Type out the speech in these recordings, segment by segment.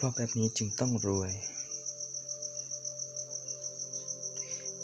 เพราะแบบนี้จึงต้องรวย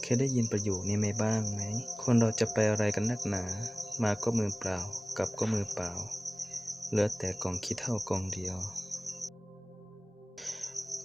เคยได้ยินประโยคนี้ไหมบ้างไหม คนเราจะไปอะไรกันนักหนา มาก็มือเปล่า กลับก็มือเปล่า เหลือแต่กล่องคิดเท่ากล่องเดียว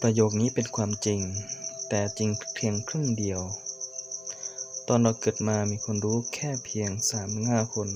ประโยคนี้เป็นความจริง แต่จริงเพียงครึ่งเดียว ตอนเราเกิดมามีคนรู้แค่เพียงสามห้าคน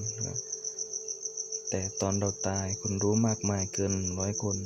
แต่ตอนเราตายคนรู้มากมายเกินร้อยคน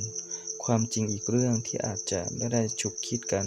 ความจริงอีกเรื่องที่อาจจะไม่ได้ฉุกคิดกัน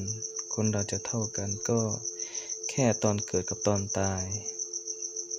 คนเราจะเท่ากันก็แค่ตอนเกิดกับตอนตาย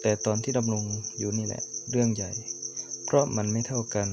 แต่ตอนที่ดำรงอยู่นี่แหละ เรื่องใหญ่ เพราะมันไม่เท่ากัน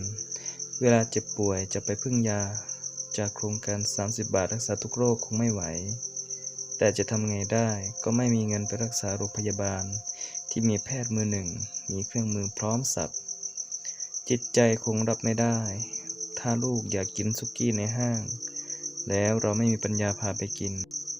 เวลาเจ็บป่วยจะไปพึ่งยา จากโครงการ 30 บาทรักษาทุกโรคคงไม่ไหว แต่จะทำไงได้ก็ไม่มีเงินไปรักษาโรงพยาบาล ที่มีแพทย์มือหนึ่ง มีเครื่องมือพร้อมสับ จิตใจคงรับไม่ได้ ถ้าลูกอยากกินสุกี้ในห้าง แล้วเราไม่มีปัญญาพาไปกิน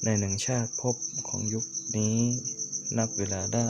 ในหนึ่งชาติภพของยุคนี้นับเวลาได้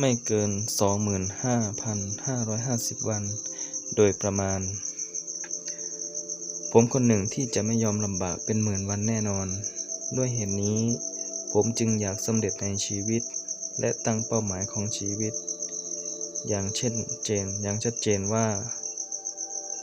ไม่เกิน 25,550 วัน โดยประมาณ ผมคนหนึ่งที่จะไม่ยอมลำบากเป็นหมื่นวันแน่นอน ด้วยเหตุนี้ ผมจึงอยากสำเร็จในชีวิต และตั้งเป้าหมายของชีวิต อย่างเช่นเจนอย่างชัดเจนว่า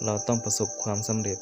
เราต้องประสบความสำเร็จ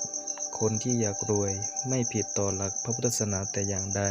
คนที่อยากรวยไม่ผิดต่อหลักพระพุทธศาสนาแต่อย่างใด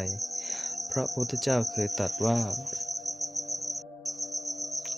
พระพระพุทธเจ้าเคยตรัสว่า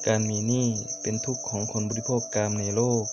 การมีหนี้เป็นทุกข์ของคนบริโภคกามในโลก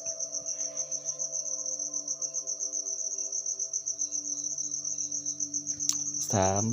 สาม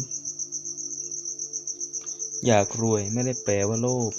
อยากรวยไม่ได้แปลว่าโลภ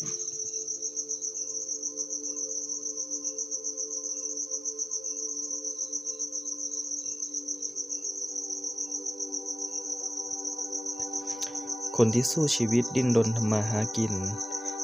คนที่สู้ชีวิตดิ้นรนทำมาหากิน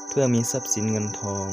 เพื่อมีทรัพย์สินเงินทอง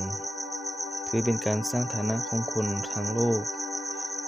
ถือเป็นการสร้างฐานะของคนทางโลก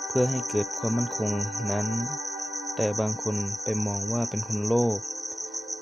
เพื่อให้เกิดความมั่นคงนั้น แต่บางคนไปมองว่าเป็นคนโลภ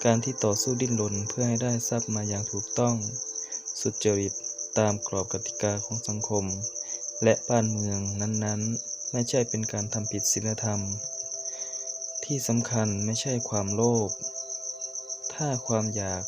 การที่ต่อสู้ดิ้นรนเพื่อให้ได้ทรัพย์มาอย่างถูกต้อง สุจริตตามกรอบกติกาของสังคม และบ้านเมืองนั้นๆ ไม่ใช่เป็นการทำผิดศีลธรรม ที่สำคัญไม่ใช่ความโลภถ้าความอยาก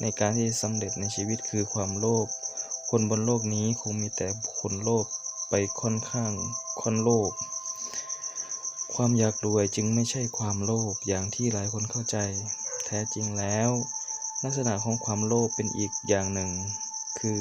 ในการที่จะสำเร็จในชีวิตคือความโลภคนบนโลกนี้คงมีแต่คนโลภไปค่อนข้างค่อนโลภ ความอยากรวยจึงไม่ใช่ความโลภอย่างที่หลายคนเข้าใจ แท้จริงแล้ว ลักษณะของความโลภเป็นอีกอย่างหนึ่ง คือ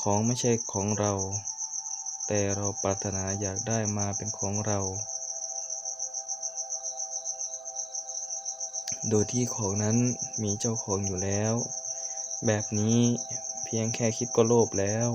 ของไม่ใช่ของเรา แต่เราปรารถนาอยากได้มาเป็นของเรา โดยที่ของนั้นมีเจ้าของอยู่แล้ว แบบนี้เพียงแค่คิดก็โลภแล้ว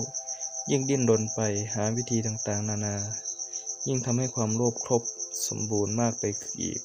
ยิ่งดิ้นรนไปหาวิธีต่างๆ นานา ยิ่งทำให้ความโลภครบ สมบูรณ์มากไปอีก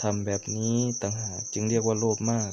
ทำแบบนี้ต่างหากจึงเรียกว่าโลภมาก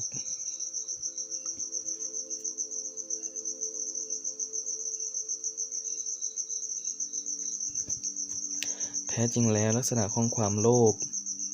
แท้จริงแล้วลักษณะของความโลภ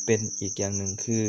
เป็นอีกอย่างหนึ่งคือ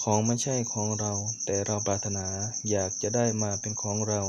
ของไม่ใช่ของเราแต่เราปรารถนาอยากจะได้มาเป็นของเรา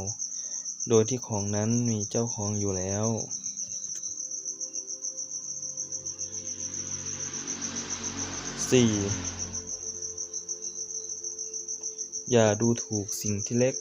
โดยที่ของนั้นมีเจ้าของอยู่แล้ว สี่อย่าดูถูกสิ่งที่เล็ก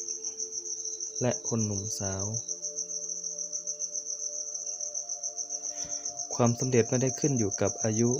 และคนหนุ่มสาว ความสำเร็จไม่ได้ขึ้นอยู่กับอายุ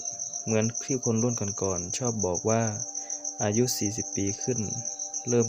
เหมือนที่คนรุ่นก่อนๆชอบบอกว่าอายุ 40 ปีขึ้น เริ่ม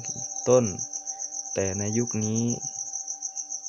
ต้น แต่ในยุคนี้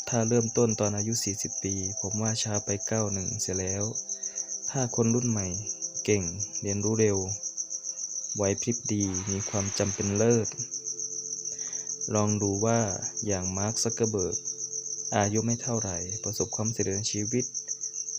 ถ้าเริ่มต้นตอนอายุ 40 ปี ผมว่าช้าไปก้าวหนึ่งเสียแล้ว ถ้าคนรุ่นใหม่ เก่ง เรียนรู้เร็ว ไหวพริบดี มีความจำเป็นเลิศ ลองดูว่าอย่างมาร์คซักเกอร์เบิร์กอายุไม่เท่าไหร่ ประสบความสำเร็จในชีวิต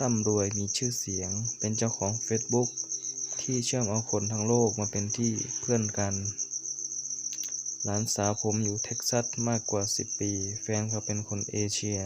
ร่ำรวยมีชื่อเสียง เป็นเจ้าของ Facebook ที่เชื่อมเอาคนทั้งโลกมาเป็นที่เพื่อนกัน หลานสาวผมอยู่เท็กซัสมากกว่า 10 ปี แฟนเขาเป็นคนเอเชีย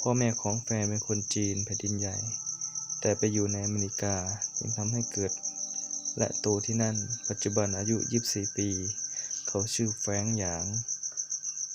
พ่อแม่ของแฟนเป็นคนจีนแผ่นดินใหญ่ แต่ไปอยู่ในอเมริกาจึงทำให้เกิด และโตที่นั่น ปัจจุบันอายุ 24 ปี เขาชื่อแฟรงค์หยาง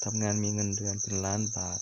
ทำงานมีเงินเดือนเป็นล้านบาท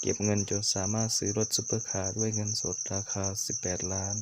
เก็บเงินจนสามารถซื้อรถซุปเปอร์คาร์ด้วยเงินสดราคา 18 ล้าน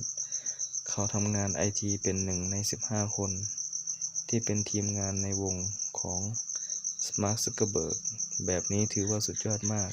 เขาทำงานไอทีเป็นหนึ่งใน 15 คน ที่เป็นทีมงานในวงของมาร์คซักเกอร์เบิร์กแบบนี้ถือว่าสุดยอดมาก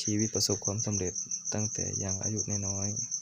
ชีวิตประสบความสำเร็จตั้งแต่ยังอายุน้อยๆ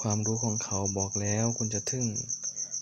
ความรู้ของเขาบอกแล้วคุณจะทึ่ง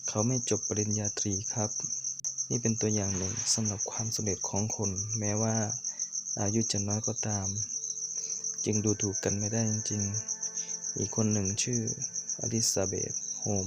เขาไม่จบปริญญาตรีครับ นี่เป็นตัวอย่างหนึ่งสำหรับความสำเร็จของคน แม้ว่า อายุจะน้อยก็ตาม จึงดูถูกกันไม่ได้จริงๆ อีกคนหนึ่งชื่ออลิซาเบธโฮม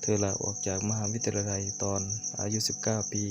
เธอลาออกจากมหาวิทยาลัยตอนอายุ 19 ปี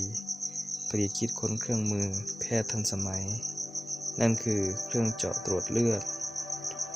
ผลิตคิดค้นเครื่องมือแพทย์ทันสมัย นั่นคือเครื่องเจาะตรวจเลือด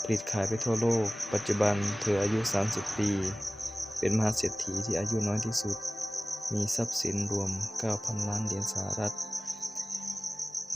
ผลิตขายไปทั่วโลก ปัจจุบันเธออายุ 30 ปี เป็นมหาเศรษฐีที่อายุน้อยที่สุด มีทรัพย์สินรวม 9,000 ล้านเหรียญสหรัฐ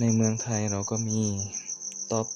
ในเมืองไทยเราก็มีต๊อบ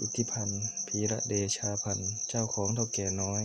อิทธิพันธ์พีระเดชาพันธ์เจ้าของเท่าแก่น้อย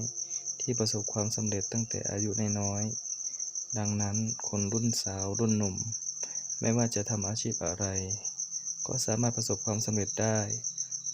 ที่ประสบความสำเร็จตั้งแต่อายุนน้อย ดังนั้นคนรุ่นสาวรุ่นหนุ่ม ไม่ว่าจะทำอาชีพอะไร ก็สามารถประสบความสำเร็จได้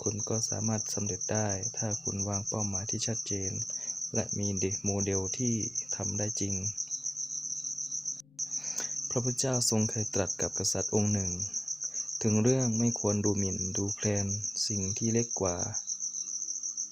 คุณก็สามารถสำเร็จได้ ถ้าคุณวางเป้าหมายที่ชัดเจน และมีเดโมเดลที่ทำได้จริง พระพุทธเจ้าทรงเคยตรัสกับกษัตริย์องค์หนึ่ง ถึงเรื่องไม่ควรดูหมิ่นดูแคลนสิ่งที่เล็กกว่า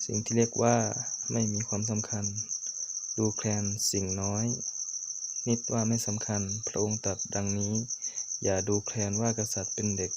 สิ่งที่เรียกว่าไม่มีความสำคัญ ดูแคลนสิ่งน้อย นิดว่าไม่สำคัญ พระองค์ตรัสดังนี้ อย่าดูแคลนว่ากษัตริย์เป็นเด็ก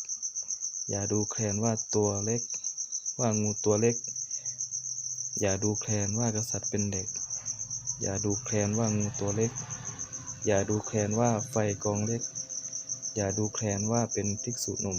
อย่าดูแคลนว่าตัวเล็ก ว่างูตัวเล็ก อย่าดูแคลนว่ากษัตริย์เป็นเด็ก อย่าดูแคลนว่างูตัวเล็ก อย่าดูแคลนว่าไฟกองเล็ก อย่าดูแคลนว่าเป็นภิกษุหนุ่ม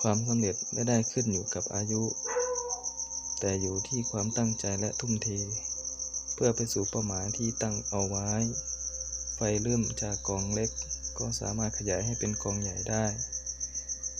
ความสำเร็จไม่ได้ขึ้นอยู่กับอายุ แต่อยู่ที่ความตั้งใจและทุ่มเท เพื่อไปสู่เป้าหมายที่ตั้งเอาไว้ ไฟเริ่มจากกองเล็กก็สามารถขยายให้เป็นกองใหญ่ได้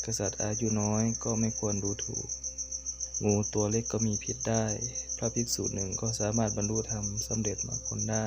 กษัตริย์อายุน้อยก็ไม่ควรดูถูก งูตัวเล็กก็มีพิษได้ พระภิกษุหนึ่งก็สามารถบรรลุธรรมสำเร็จมรรคผลได้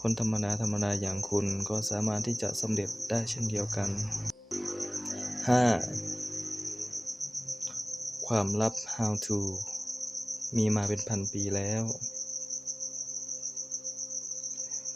คนธรรมดาธรรมดาอย่างคุณก็สามารถที่จะสำเร็จได้เช่นเดียวกัน 5. ความลับ how to มีมาเป็นพันปีแล้ว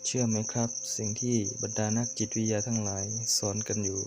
เชื่อไหมครับ สิ่งที่บรรดานักจิตวิทยาทั้งหลายสอนกันอยู่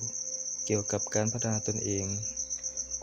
เกี่ยวกับการพัฒนาตนเอง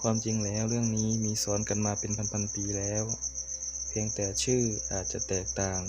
ความจริงแล้วเรื่องนี้มีสอนกันมาเป็นพันๆปีแล้ว เพียงแต่ชื่ออาจจะแตกต่าง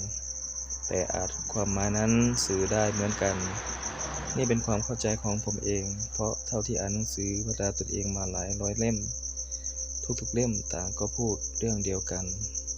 แต่อาจความหมายนั้นสื่อได้เหมือนกัน นี่เป็นความเข้าใจของผมเอง เพราะเท่าที่อ่านหนังสือพัฒนาตนเองมาหลายร้อยเล่ม ทุกๆเล่มต่างก็พูดเรื่องเดียวกัน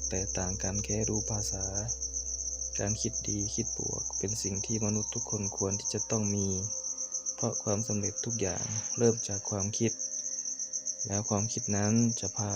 แต่ต่างกันแค่รู้ภาษาการคิดดีคิดบวกเป็นสิ่งที่มนุษย์ทุกคนควรที่จะต้องมี ราะความสำเร็จทุกอย่างเริ่มจากความคิด แล้วความคิดนั้นจะพา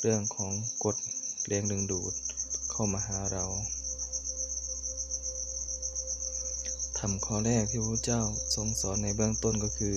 เรื่องของกฎแรงดึงดูดเข้ามาหาเราทำข้อแรกที่พระเจ้าทรงสอนในเบื้องต้นก็คือ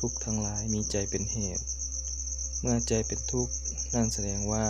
ทุกทั้งหลายมีใจเป็นเหตุ เมื่อใจเป็นทุกข์นั่นแสดงว่า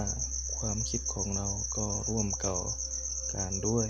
ความคิดของเราก็ร่วมก่อการด้วย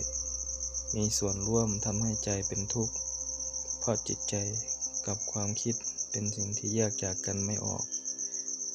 มีส่วนร่วมทำให้ใจเป็นทุกข์เพราะจิตใจ กับความคิดเป็นสิ่งที่แยกจากกันไม่ออก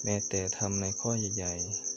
แม้แต่ทำในข้อใหญ่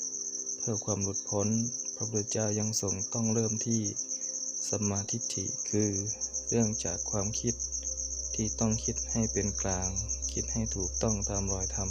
ๆ เพื่อความหลุดพ้น พระพุทธเจ้ายังทรงต้องเริ่มที่สมาทิฐิคือเรื่องจากความคิดที่ต้องคิดให้เป็นกลาง คิดให้ถูกต้องตามรอยธรรม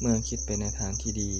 เมื่อคิดไปในทางที่ดี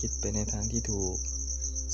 คิดไปในทางที่ถูก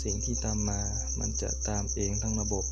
สิ่งที่ตามมามันจะตามเองทั้งระบบ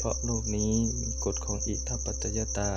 เพราะโลกนี้มีกฎของอิทัปปัจจยตา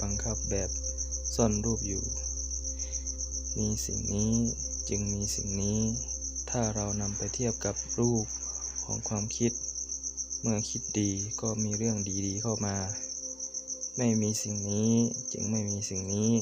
บังคับแบบซ่อนรูปอยู่ มีสิ่งนี้จึงมีสิ่งนี้ ถ้าเรานำไปเทียบกับรูปของความคิด เมื่อคิดดีก็มีเรื่องดีๆเข้ามา ไม่มีสิ่งนี้จึงไม่มีสิ่งนี้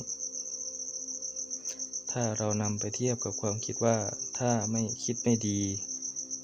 ถ้าเรานำไปเทียบกับความคิดว่า ถ้าไม่คิดไม่ดี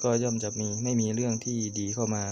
ก็ย่อมจะมีไม่มีเรื่องที่ดีเข้ามา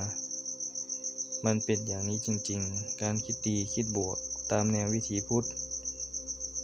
มันเป็นอย่างนี้จริงๆ การคิดดีคิดบวกตามแนววิถีพุทธ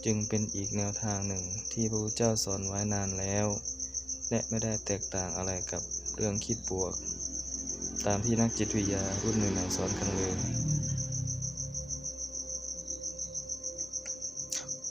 จึงเป็นอีกแนวทางหนึ่งที่พระพุทธเจ้าสอนไว้นานแล้ว และไม่ได้แตกต่างอะไรกับเรื่องคิดบวก ตามที่นักจิตวิทยารุ่นหนึ่งไหนสอนกันเลย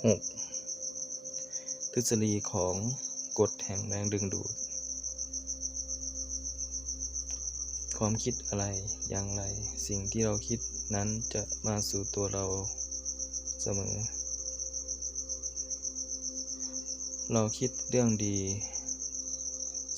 6. ทฤษฎีของกฎแห่งแรงดึงดูด ความคิดอะไรอย่างไร สิ่งที่เราคิดนั้นจะมาสู่ตัวเราเสมอ เราคิดเรื่องดี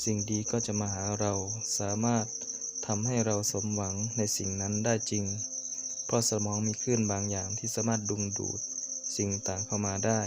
สิ่งดีก็จะมาหาเราสามารถทำให้เราสมหวังในสิ่งนั้นได้จริง เพราะสมองมีคลื่นบางอย่างที่สามารถดึงดูดสิ่งต่างเข้ามาได้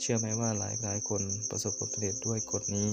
เชื่อไหมว่าหลายหลายคนประสบความสำเร็จด้วยกฎนี้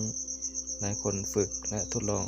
หลายคนฝึกและทดลอง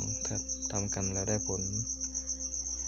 ทำกันแล้วได้ผล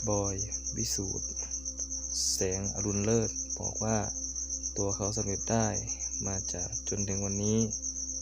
บอยวิสูตรแสงอรุณเลิศบอกว่าตัวเขาสำเร็จได้มาจากจนถึงวันนี้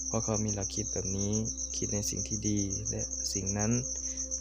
เพราะเขามีหลักคิดแบบนี้คิดในสิ่งที่ดี และสิ่งนั้น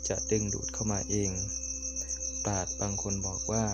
จะดึงดูดเข้ามาเอง ปราดบางคนบอกว่า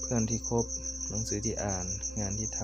เพื่อนที่คบหนังสือที่อ่านงานที่ท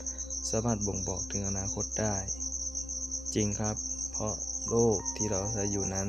ำสามารถบ่งบอกถึงอนาคตได้ จริงครับ เพราะโลกที่เราใช้อยู่นั้น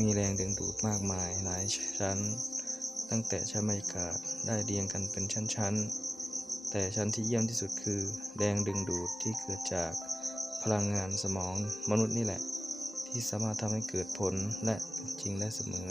มีแรงดึงดูดมากมายหลายชั้น ตั้งแต่ชั้นบรรยากาศได้เรียงกันเป็นชั้นๆ แต่ชั้นที่เยี่ยมที่สุดคือ แรงดึงดูดที่เกิดจากพลังงานสมองมนุษย์นี่แหละ ที่สามารถทำให้เกิดผลและเป็นจริงได้เสมอ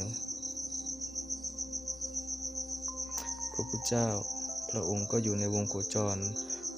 พระพุทธเจ้าพระองค์ก็อยู่ในวงโคจร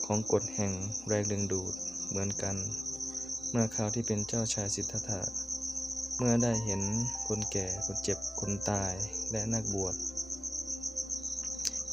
ของกฎแห่งแรงดึงดูดเหมือนกัน เมื่อคราวที่เป็นเจ้าชายสิทธัตถะ เมื่อได้เห็นคนแก่ คนเจ็บ คนตาย และนักบวช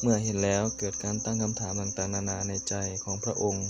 เมื่อเห็นแล้วเกิดการตั้งคำถามต่างๆนานาในใจของพระองค์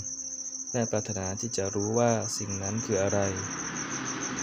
และปรารถนาที่จะรู้ว่าสิ่งนั้นคืออะไร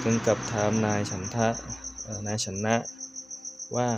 ถึงกับถามนายฉันทะนายชนะว่า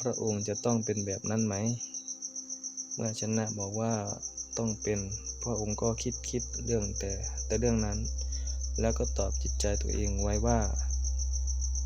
พระองค์จะต้องเป็นแบบนั้นไหม เมื่อชนะบอกว่าต้องเป็น พระองค์ก็คิดคิดเรื่องแต่แต่เรื่องนั้น แล้วก็ตอบจิตใจตัวเองไว้ว่า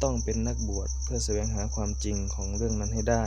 ต้องเป็นนักบวชเพื่อแสวงหาความจริงของเรื่องนั้นให้ได้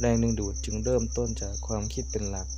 แรงดึงดูดจึงเริ่มต้นจากความคิดเป็นหลัก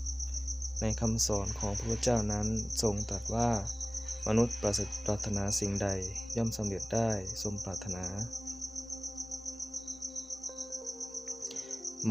ในคำสอนของพระพุทธเจ้านั้นทรงตรัสว่ามนุษย์ปรารถนาสิ่งใดย่อมสำเร็จได้สมปรารถนา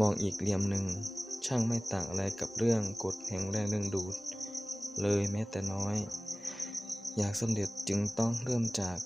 มองอีกเหลี่ยมหนึ่ง ช่างไม่ต่างอะไรกับเรื่องกฎแห่งแรงดึงดูด เลยแม้แต่น้อย อยากสำเร็จจึงต้องเริ่มจาก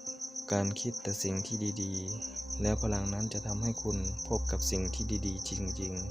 การคิดแต่สิ่งที่ดีๆ แล้วพลังนั้นจะทำให้คุณพบกับสิ่งที่ดีๆ จริงๆ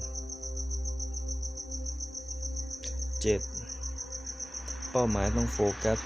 7. เป้าหมายต้องโฟกัส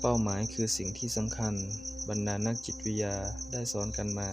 เป้าหมายคือสิ่งที่สำคัญ บรรดานักจิตวิทยาได้สอนกันมา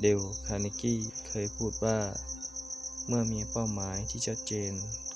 เดล คาร์เนกี้เคยพูดว่า เมื่อมีเป้าหมายที่ชัดเจน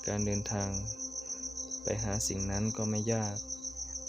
การเดินทาง ไปหาสิ่งนั้นก็ไม่ยาก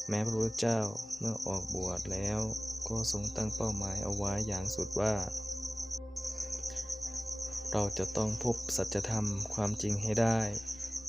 แม้พระพุทธเจ้าเมื่อออกบวชแล้วก็ทรงตั้งเป้าหมายเอาไว้อย่างสุดว่า เราจะต้องพบสัจธรรมความจริงให้ได้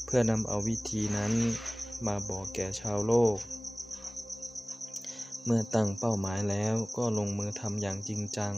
เพื่อนำเอาวิธีนั้นมาบอกแก่ชาวโลก เมื่อตั้งเป้าหมายแล้วก็ลงมือทำอย่างจริงจัง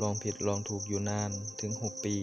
ลองผิดลองถูกอยู่นานถึง 6 ปี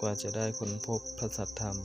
กว่าจะได้ค้นพบพระสัทธรรม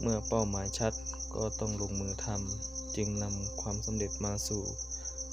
เมื่อเป้าหมายชัดก็ต้องลงมือทำ จึงนำความสำเร็จมาสู่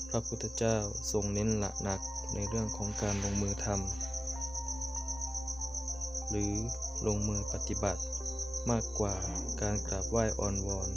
พระพุทธเจ้าทรงเน้นหลักหนักในเรื่องของการลงมือทำหรือลงมือปฏิบัติ มากกว่าการกราบไหว้อ่อนวอน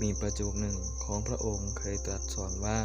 มีประโยคหนึ่งของพระองค์เคยตรัสสอนว่า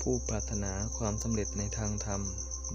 ผู้ปรารถนาความสำเร็จในทางธรรม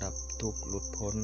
ดับทุกข์หลุดพ้น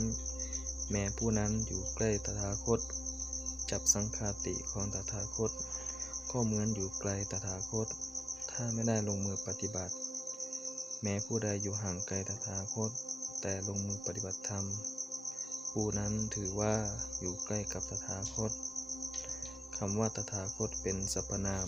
แม้ผู้นั้นอยู่ใกล้ตถาคตจับสังคาติของตถาคต ก็เหมือนอยู่ไกลตถาคต ถ้าไม่ได้ลงมือปฏิบัติ แม้ผู้ใดอยู่ห่างไกลตถาคต แต่ลงมือปฏิบัติธรรม ผู้นั้นถือว่าอยู่ใกล้กับตถาคตคำว่าตถาคตเป็นสรรพนาม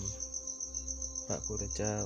พระพุทธเจ้า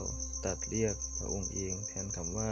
ตัดเรียกพระองค์เองแทนคำว่า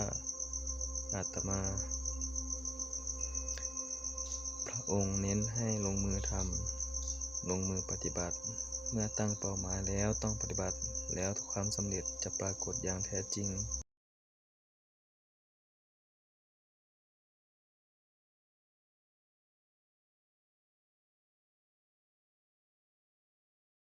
อาตมา พระองค์เน้นให้ลงมือทำลงมือปฏิบัติ เมื่อตั้งเป้าหมายแล้วต้องปฏิบัติ แล้วความสำเร็จจะปรากฏอย่างแท้จริง